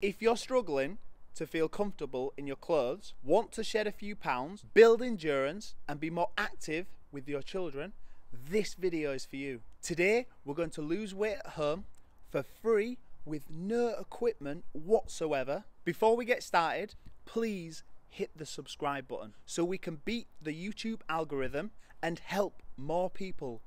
If you're struggling to feel comfortable in your clothes, want to shed a few pounds, build endurance, and be more active with your children, this video is for you. Today, we're going to lose weight at home for free with no equipment whatsoever. Before we get started, please hit the subscribe button so we can beat the YouTube algorithm and help more people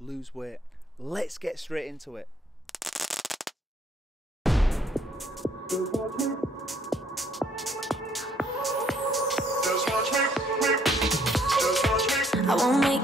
lose weight. Let's get straight into it.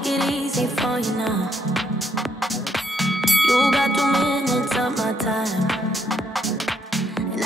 Take it, easy for you now. You got to make it up my time. And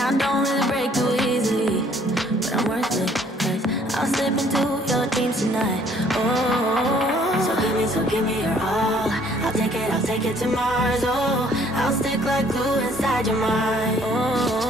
I'll slip into your dreams tonight. Oh So give me so give me your all. I'll take it I'll take it to Mars. Oh, I'll stick like glue inside your mind. Oh,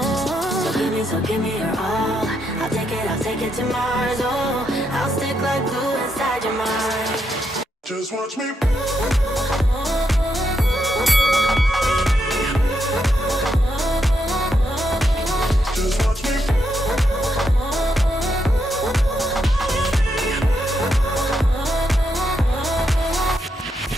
me, so give me your all. I'll take it, I'll take it to Mars. Oh, I'll stick like glue inside your mind. Just watch me.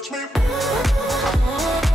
touch me.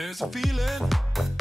There's a feeling.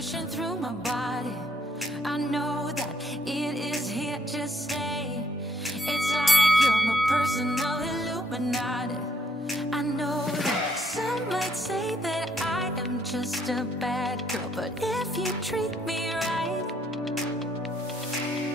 rushing through my body. I know that it is here to stay. It's like you're my personal Illuminati. I know that some might say that I am just a bad girl But if you treat me right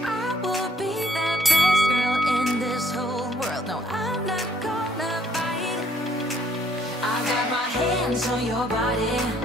I will be the best girl in this whole world. No, I'm not gonna fight. I got my hands on your body.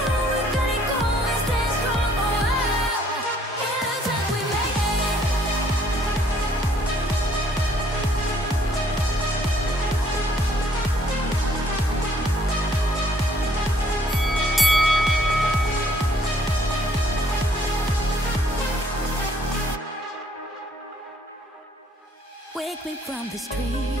Wake me from this dream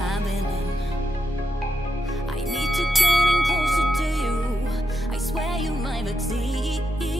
I've been in I need to get in closer to you I swear you might see.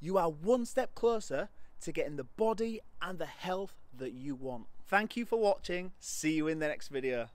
You are one step closer to getting the body and the health that you want. Thank you for watching. See you in the next video.